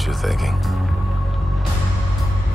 what you're thinking.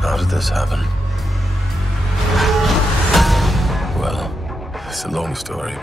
How did this happen? Well, it's a long story.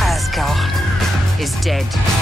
Asgard is dead.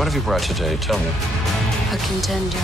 What have you brought today? Tell me. A contender.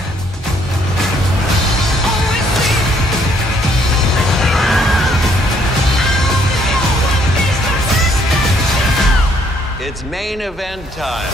It's main event time.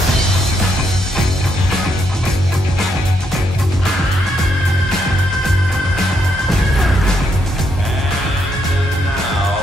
And now,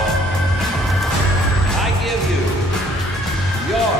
I give you your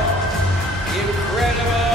incredible.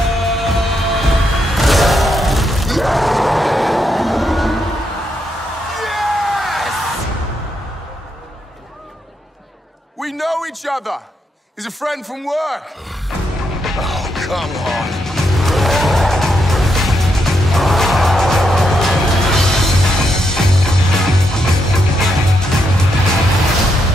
We know each other. He's a friend from work. Oh, come on.